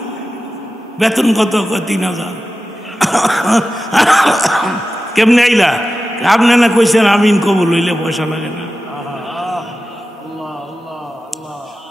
বেতন কত? তিন হাজার। কেমনে আইলা? আপনি না কইছেন আমিন কবুল হইলে পয়সা লাগে না।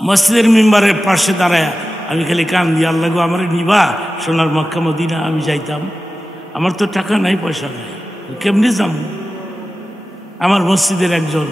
মসজিদের মেম্বারের পাশে দাঁড়ায় আমি খালি কান দিয়ে আল্লাহ আমার নিবা, সোনার মক্কা, মদিনা, আমি যাইতাম। আমার তো টাকা নাই, পয়সা নাই কেমনি যাম আমার মসজিদের একজন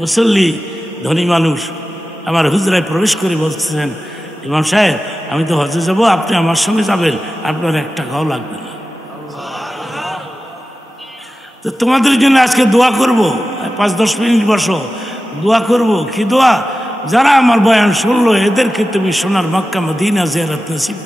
মুসল্লি, ধনী মানুষ আমার হুজরায় প্রবেশ করে বলতেছেন ইমাম সাহেব, আমি তো হজে যাব, আপনি আমার সঙ্গে যাবেন, আপনার এক টাকাও লাগবে না। তো তোমাদের জন্য আজকে দোয়া করব, পাঁচ দশ মিনিট বসো, দোয়া করব, কি দোয়া? যারা আমার বয়ান শুনলো, এদেরকে তুমি সোনার মক্কা মদিনা জিয়ারত নসিব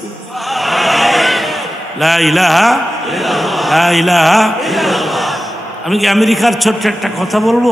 আমি কি আমেরিকার ছোট্ট একটা কথা বলব?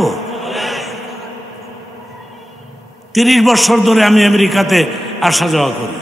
তিরিশ বছর ধরে আমি আমেরিকাতে আসা যাওয়া করি।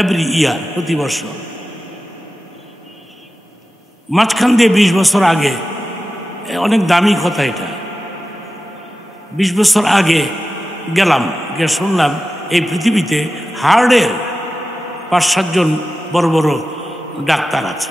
এভরি ইয়ার প্রতি বছর। মাঝখান দিয়ে বিশ বছর আগে অনেক দামি কথা এটা। বিশ বছর আগে গেলাম, গিয়ে শুনলাম এই পৃথিবীতে হার্টের পাঁচ সাতজন বড় বড় ডাক্তার আছে।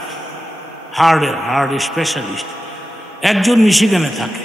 হার্টের, হার্ট স্পেশালিস্ট। একজন মিশিগানে থাকে,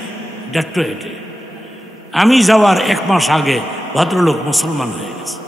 ডেট্রোয়েটে। আমি যাওয়ার এক মাস আগে ভদ্রলোক মুসলমান হয়ে গেছে।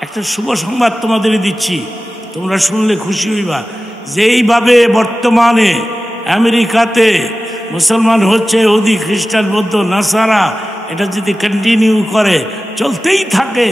একটা শুভ সংবাদ তোমাদের দিচ্ছি। তোমরা শুনলে খুশি হইবা। যেইভাবে বর্তমানে আমেরিকাতে মুসলমান হচ্ছে ওদি খ্রিস্টান, বৌদ্ধ, নাসারা এটা যদি কন্টিনিউ করে, চলতেই থাকে।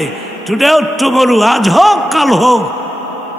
টুডে টুমরু আজ হোক, কাল হোক,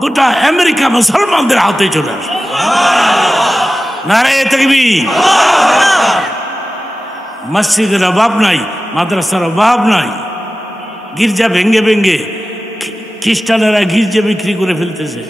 গোটা আমেরিকা মুসলমানদের হাতে চলে আসবে। নারে দেখবি মসজিদের অভাব নাই, মাদ্রাসার অভাব নাই। গির্জা ভেঙ্গে ভেঙ্গে খ্রিস্টানেরা গির্জা বিক্রি করে ফেলতেছে।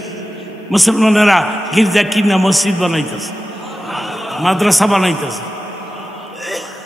মুসলমানেরা গির্জা কিনা মসজিদ বানাইতেছে, মাদ্রাসা বানাইতেছে।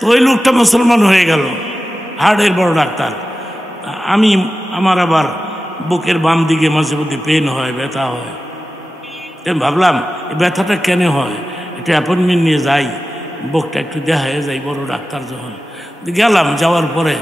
ওই লোকটা মুসলমান হয়ে গেল। হার্টের বড় ডাক্তার। আমি, আমার আবার বুকের বাম দিকে মাঝে মধ্যে পেন হয়, ব্যথা হয়। আমি ভাবলাম ব্যথাটা কেন হয়? একটু অ্যাপয়েন্টমেন্ট নিয়ে যাই। বুকটা একটু দেখা যাই বড় ডাক্তার যখন। গেলাম, যাওয়ার পরে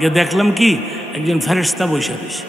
গিয়ে দেখলাম কি, একজন ফেরেস্তা বসে রয়েছে।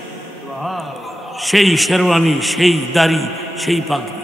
সেই শেরওয়ানি, সেই দাড়ি, সেই পাগড়ি।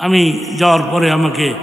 আমি যাওয়ার পরে আমাকে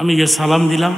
আমি গিয়ে সালাম দিলাম,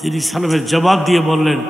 তিনি সালামের জবাব দিয়ে বললেন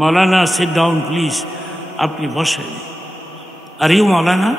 মৌলানা সিট ডাউন প্লিজ আপনি বসেন। আর ইউ মৌলানা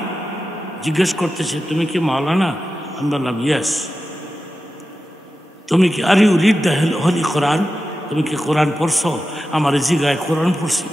জিজ্ঞেস করতেছে, তুমি কি মৌলানা আমি বললাম ইয়েস তুমি কি are you read the holy Quran তুমি কি কোরআন পড়ছো? আমার জিগায় কোরআন পড়ছি।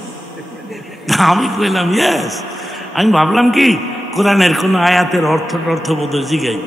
আমি কইলাম ইয়েস আমি ভাবলাম কি কোরআনের কোনো আয়াতের অর্থ অর্থ বোধ জিগাইব।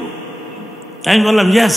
আমি বললাম ইয়েস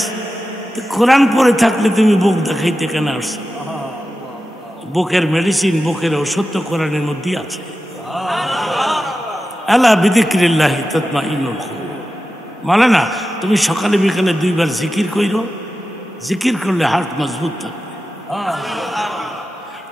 কোরআন পড়ে থাকলে তুমি বুক দেখাইতে কেন আসছো? বুকের মেডিসিন বুকের ওষুধ তো কোরআনের মধ্যেই আছে। আল্লাহ বিদিক্রিল্লাহি তৎমা ইনুল মানে না, তুমি সকালে বিকালে দুইবার জিকির কইরো। জিকির করলে হার্ট মজবুত থাকবে।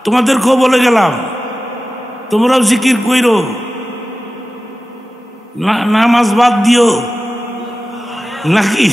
তোমাদেরকেও বলে গেলাম, তোমরাও জিকির কইরো। নামাজ বাদ দিও। নাকি?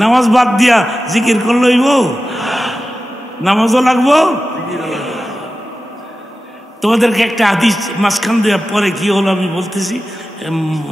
নামাজ বাদ দিয়া জিকির করলইব নামাজও লাগবো? তোমাদেরকে একটা আদিস মাঝখান দেওয়ার পরে কি হলো আমি বলতেছি।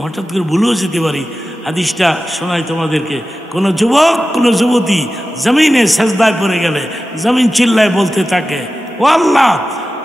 হঠাৎ করে ভুলেও যেতে পারি। আদিসটা শোনাই তোমাদেরকে। কোনো যুবক, কোনো যুবতী জমিনে সেজদায় পড়ে গেলে, জমিন চিল্লায় বলতে থাকে, ও আল্লাহ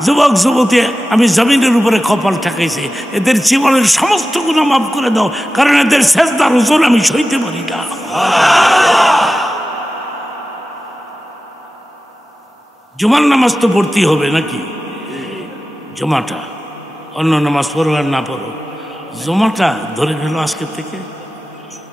যুবক, যুবতী, আমি জমিনের উপরে কপাল ঠেকাইছি। এদের জীবনের সমস্ত গুণ মাফ করে দাও, কারণ এদের সেজদার ওজন আমি সইতে পারি না। জুমার নামাজ তো পড়তেই হবে নাকি? জমাটা, অন্য নামাজ পড়ো আর না পড়ো। জমাটা ধরে ফেলো আজকের থেকে।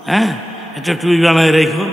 হ্যাঁ? একটা টুপি বানায় রেখো।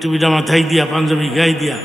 টুপিটা মাথায় দিয়া, পাঞ্জাবি গায়ে দিয়া।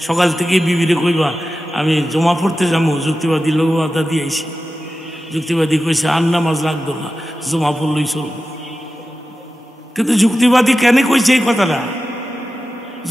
সকাল থেকে বিবিরে কইবা আমি জমা পড়তে যাব, যুক্তিবাদী লঘুবাদা দিয়েছি। যুক্তিবাদী কইছে, আর নামাজ লাগতো না, জমা পড়লই চলবো। কিন্তু যুক্তিবাদী কেন কইছে এই কথাটা?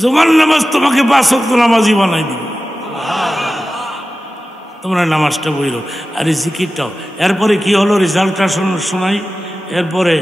জমার নামাজ তোমাকে পাঁচ নামাজই বানাই দিব। তোমরা নামাজটা বইলো আর এই জিকিরটাও। এরপরে কি হলো রেজাল্টটা শোনাই? এরপরে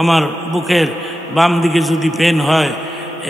আমার বুকের বাম দিকে যদি পেন হয়,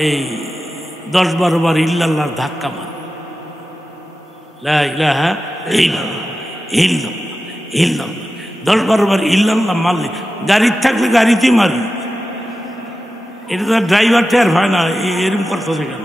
এই দশ বারো বার ইল্লাল্লাহর ধাক্কা মার। দশ বারো বার ইল্লাল্লাহ মারলে, গাড়ির থাকলে গাড়িতেই মারি এটা তো ড্রাইভার টের হয় না এরকম করতেছে কেন?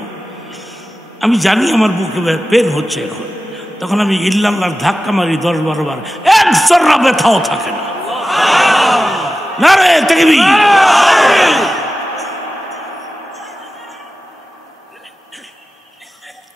আমি জানি আমার বুকে পেন হচ্ছে এখন। তখন আমি ইল্লাল্লাহর ধাক্কা মারি দশ বারো বার। এক জর্রা ব্যথাও থাকে না। না রে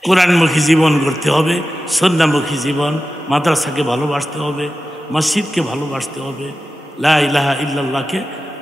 কোরআনমুখী জীবন করতে হবে সন্ধ্যামুখী জীবন, মাদ্রাসাকে ভালোবাসতে হবে, মসজিদকে ভালোবাসতে হবে, লা ইলাহা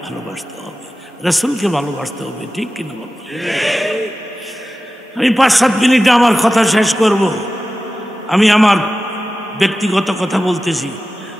ভালোবাসতে হবে, রসুলকে ভালোবাসতে হবে, ঠিক কিনা বল? আমি পাঁচ, সাত মিনিটে আমার কথা শেষ করব। আমি আমার ব্যক্তিগত কথা বলতেছি,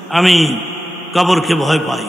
আমি কবরকে ভয় পাই।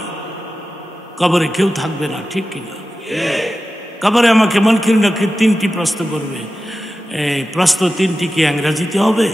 কবরে কেউ থাকবে না, ঠিক কিনা? কবরে আমাকে মনকির নাকি তিনটি প্রশ্ন করবে। এই প্রশ্ন তিনটি কি ইংরাজিতে হবে?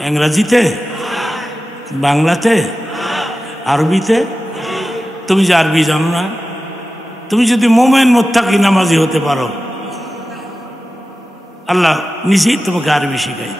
ইংরাজিতে? বাংলাতে? আরবিতে? তুমি যে আরবি জানো না। তুমি যদি মোমেন মোত্তাকি নামাজি হতে পারো, আল্লাহ নিজেই তোমাকে আরবি শিখাই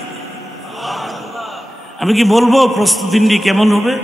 আমি কি বলব, প্রশ্ন প্রস্তুতিটি কেমন হবে?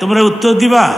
তোমরা উত্তর দিবা।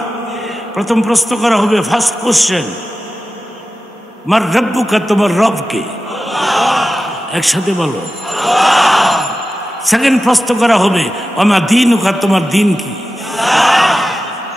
প্রথম প্রশ্ন করা হবে ফার্স্ট কোশ্চেন মার রব্বুকা তোমার রবকে? একসাথে বলো। সেকেন্ড প্রশ্ন করা হবে আমার দিন উকা, তোমার দিন কি?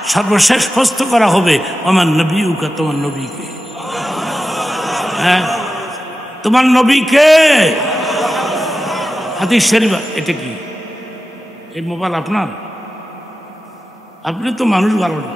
সর্বশেষ প্রশ্ন করা হবে আমার নবী উকা, তোমার নবীকে হ্যাঁ? তোমার নবীকে হাদিস শরীফ, এটা কি? এই মোবাইল আপনার? আপনি তো মানুষ ভালো না।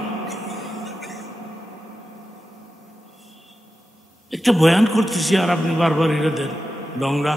একটা বয়ান করতেছি আর আপনি বারবার এটা দেন। ডংরা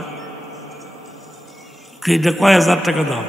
এটা কয় হাজার টাকা দাম?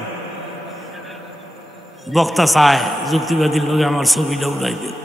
বক্তা চায়, যুক্তিবাদীর লোক আমার ছবিটা উড়াই দেন।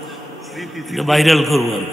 ভাইরাল করব আর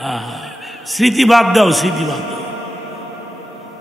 হ্যাঁ হ্যাঁ। স্মৃতি বাদ দাও, স্মৃতি বাদ দাও।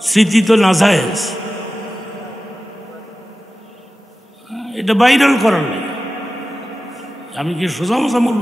স্মৃতি তো না যায় এটা ভাইরাল করার লাগে। আমি কি সোজা মোজা বলব?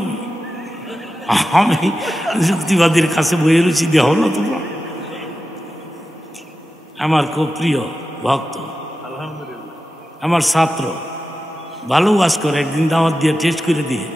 আমি যুক্তিবাদীর কাছে বইয়ে রুচি দেওয়া হলো তোমরা? আমার খুব প্রিয় ভক্ত। আমার ছাত্র। ভালো ওয়াজ করে একদিন দাওয়াত দিয়ে টেস্ট করে দিয়ে।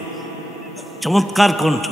চমৎকার কণ্ঠ।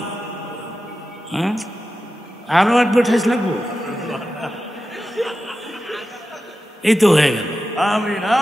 হ্যাঁ? আরও অ্যাডভার্টাইজ লাগবো? এই তো হয়ে গেল।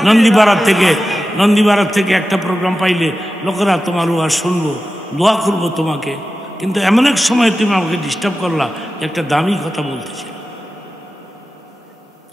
নন্দীপাড়ার থেকে নন্দীপাড়ার থেকে একটা প্রোগ্রাম পাইলে লোকেরা তোমার ওয়াজ শুনব দোয়া করব তোমাকে। কিন্তু এমন এক সময় তুমি আমাকে ডিস্টার্ব করলা একটা দামি কথা বলতেছি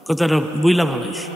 কথাটা বুইলা ভালাইছি।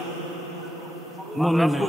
মনে নেই।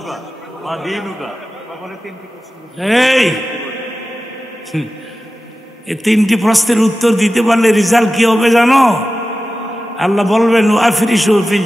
এই! এই তিনটি প্রশ্নের উত্তর দিতে পারলে রেজাল্ট কি হবে জানো? আল্লাহ বলবেন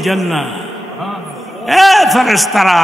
জান্না ফেরেশতারা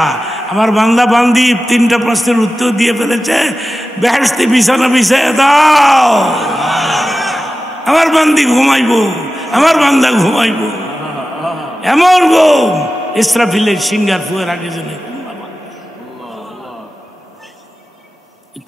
আমার বান্দা বান্দি তিনটা প্রশ্নের উত্তর দিয়ে ফেলেছে বেহেস্তে বিছানা বিছায় দাও। আমার বান্দি ঘুমাইবো আমার বান্দা ঘুমাইবো। এমন গো ইসরাফিলের সিঙ্গার ফুয়ের আগে জেনে।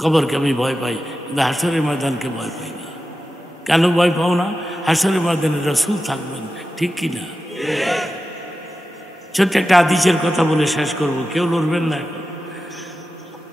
কবরকে আমি ভয় পাই, কিন্তু হাসরের ময়দানকে ভয় পাই না। কেন ভয় পাও না? হাসরের ময়দানে রসুল থাকবেন, ঠিক কি না? ছোট্ট একটা আদিসের কথা বলে শেষ করব, কেউ লড়বেন না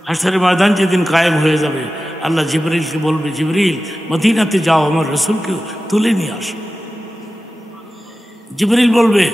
হাসরের ময়দান যেদিন কায়েম হয়ে যাবে, আল্লাহ জিবরিলকে বলবে, জিবরিল, মদিনাতে যাও, আমার রসুলকে তুলে নিয়ে আসো। জিবরিল বলবে,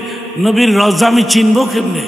নবীর রজা আমি চিনব কেমনে?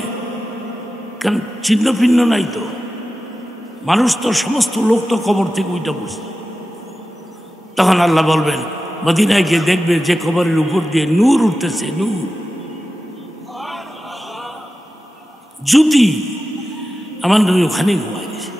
কারণ চিহ্ন ভিন্ন নাই তো। মানুষ তো সমস্ত লোক তো কবর থেকে ওইটা বসে তখন আল্লাহ বলবেন, মদিনায় গিয়ে দেখবে যে কবরের উপর দিয়ে নূর উঠতেছে, নূর। যদি আমার নবী ওখানেই ঘুমাই দিয়েছে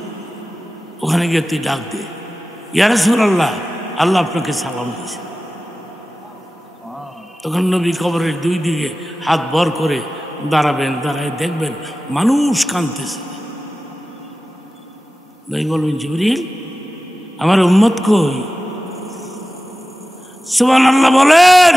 ওখানে গিয়ে তুই ডাক দে। ইয়ারসুল আল্লাহ আল্লাহ আপনাকে সালাম দিয়েছে। তখন নবী কবরের দুই দিকে হাত বর করে দাঁড়াবেন, দাঁড়ায় দেখবেন মানুষ কাঁদতেছে। নবী বলবেন, জিবরিল, আমার উম্মত কই? সুবান আল্লাহ বলেন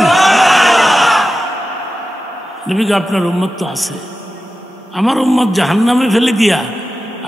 নবীকে আপনার উম্মত তো আছে। আমার উম্মত জাহান্নামে ফেলে দিয়া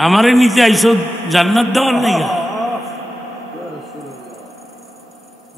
আমারে নিতে আইসো জান্নাত দেওয়ার লেগে?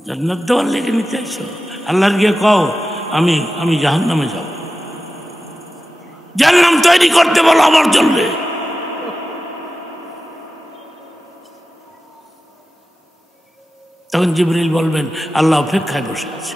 জান্নাত দেওয়ার লেগে নিতে আইসো আল্লাহর গিয়ে কও, আমি আমি জাহান্নামে যাব। জাহান্নাম তৈরি করতে বলো আমার চলবে তখন জিবরিল বলবেন, আল্লাহ অপেক্ষায় বসে আছে।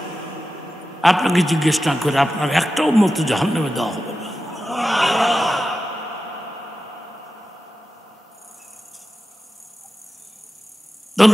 আপনাকে জিজ্ঞেস না করে আপনার একটাও মতো জাহান্নামে দেওয়া হবে না।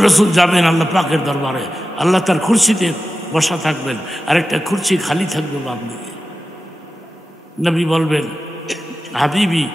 রসুল যাবেন আল্লাহ পাকের দরবারে। আল্লাহ তার খুরশিতে বসা থাকবেন আরেকটা খুরশি খালি থাকবে বাম দিকে। নবী বলবেন হাবিবি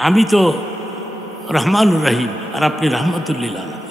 আমি তো রহমানুর রহিম আর আপনি রহমতুল্লিল আলম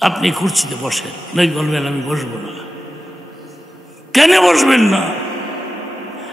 আপনি কুর্সিতে বসেন নই বলবেন আমি বসবো না। কেন বসবেন না?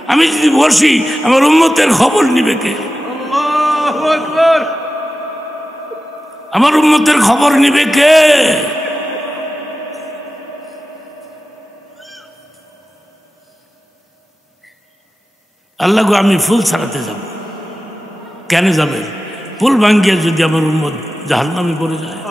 আমি যদি বসি আমার উন্মতের খবর নিবে কে? আমার উন্মতের খবর নিবে কে? আল্লাহ গো, আমি ফুল ছাড়াতে যাব। কেন যাবে? ফুল ভাঙ্গিয়া যদি আমার উন্মত জাহান্নামে পড়ে যায়।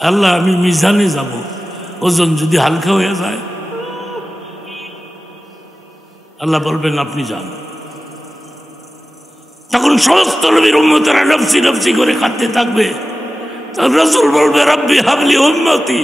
আল্লাহ, আমি মিজানে যাব। ওজন যদি হালকা হয়ে যায়। আল্লাহ বলবেন, আপনি যান। তখন সমস্ত নবীর উম্মতেরা নফসি নফসি করে কাঁদতে থাকবে। রসুল বলবে, রব্বি হাবলি উন্মতি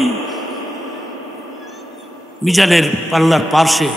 মিজানের পাল্লার পার্শ্বে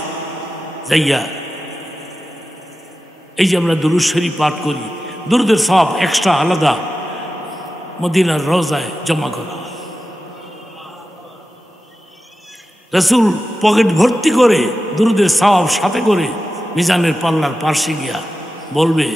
যাইয়া এই যে আমরা দুরুশ্বরী পাঠ করি, দুরুদের সব এক্সট্রা আলাদা, মদিনার রোজায় জমা করা রসুল পকেট ভর্তি করে দুরুদের সব সাথে করে মিজানের পাল্লার পার্শ্বে গিয়া বলবে,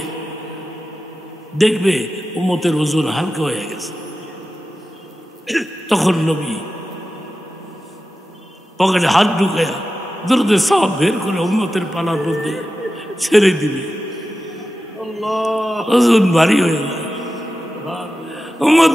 দেখবে উমতের ওজন হালকা হয়ে গেছে। তখন নবী পকেটে হাত ঢুকাইয়া দুরুদের সব বের করে উম্মতের পালার মধ্যে ছেড়ে দিবে। ওজন ভারী হয়ে যায়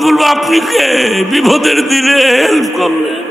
বলব, আপনি কে? বিপদের দিনে হেল্প করলেন।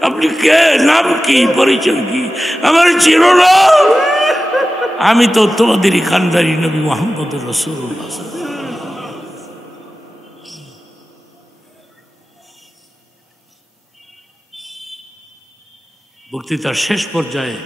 আপনি কে? নাম কি? পরিচয় কি? আমার না। আমি তো তোমাদেরই কান্দারি নবী মোহাম্মদ রসুল্লাহ বক্তৃতার শেষ পর্যায়ে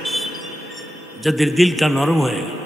যাদের দিলটা নরম হয়ে গেল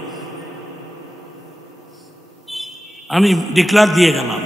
আমি ডিক্লার দিয়ে গেলাম,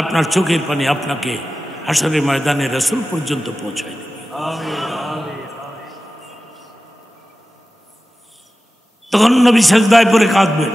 আপনার চোখের পানি আপনাকে হাসারের ময়দানে রসুল পর্যন্ত পৌঁছায় তখন নবী সেজদায় পরে কাঁদবেন।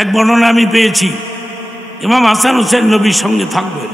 এক বর্ণনা আমি পেয়েছি, ইমাম হাসান হোসেন নবীর সঙ্গে থাকবেন।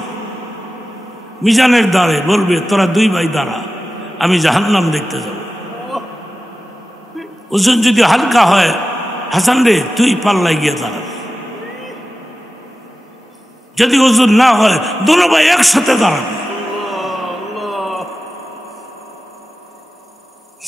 মিজানের দ্বারে বলবে, তোরা দুই ভাই দ্বারা আমি জাহান্নাম দেখতে যাব। ওজন যদি হালকা হয় হাসান রে, তুই পাল্লাই গিয়ে দাঁড়াবি যদি ওজন না হয়, দুনো ভাই একসাথে দাঁড়াবে।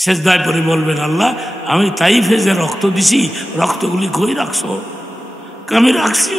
শেষ দায় পরে বলবেন, আল্লাহ, আমি তাইফে যে রক্ত দিছি, রক্তগুলি কই রাখছো। আমি রাখছি,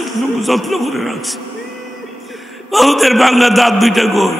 যত্ন করে রাখছি। বহুদের বাংলা দাঁত দুইটা কই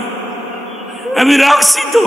আমি রাখছি তো।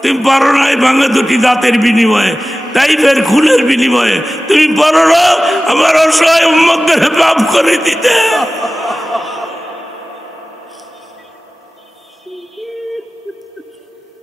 তুমি পারো না এই বাংলা দুটি দাঁতের বিনিময়ে টাইপের খুনের বিনিময়ে তুমি না আমার অসহায় উম্মদের মাফ করে দিতে।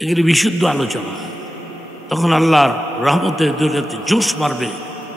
এগুলি বিশুদ্ধ আলোচনা। তখন আল্লাহর রহমতের দুর্গাতে জোশ মারবে।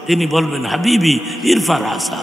তিনি বলবেন, হাবিবি ইরফার আসা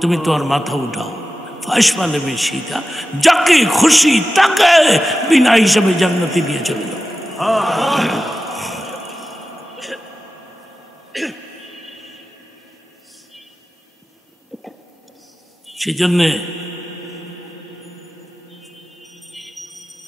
তুমি তোমার মাথা উঠাও। ফাঁস পালে সীতা যাকে খুশি তাকে বিনা হিসাবে জান্নাতি নিয়ে চলে যাও। সেই জন্যে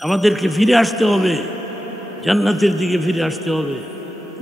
আমাদেরকে ফিরে আসতে হবে, জান্নাতের দিকে ফিরে আসতে হবে,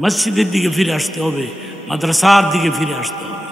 মসজিদের দিকে ফিরে আসতে হবে, মাদ্রাসার দিকে ফিরে আসতে হবে।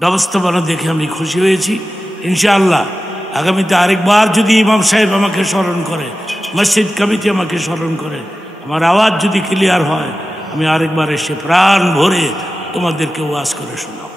ব্যবস্থাপনা দেখে আমি খুশি হয়েছি। ইনশাআল্লাহ আগামীতে আরেকবার যদি ইমাম সাহেব আমাকে স্মরণ করে, মসজিদ কমিটি আমাকে স্মরণ করে, আমার আওয়াজ যদি ক্লিয়ার হয় আমি আরেকবার এসে প্রাণ ভরে তোমাদেরকে ওয়াজ করে শোনাব।